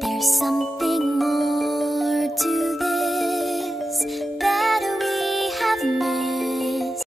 There's something more to this that we have missed.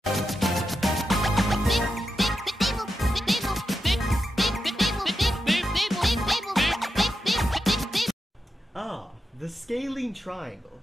Ah, the scalene triangle.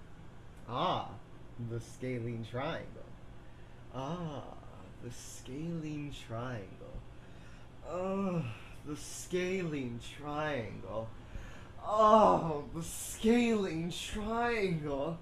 Ah, the scalene triangle. The scalene triangle. Oh, the scalene triangle. Oh, the scalene triangle.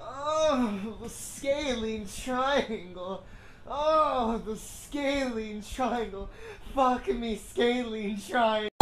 Oh, the scalene triangle. Oh, the scalene triangle. Fuck me, scalene triangle.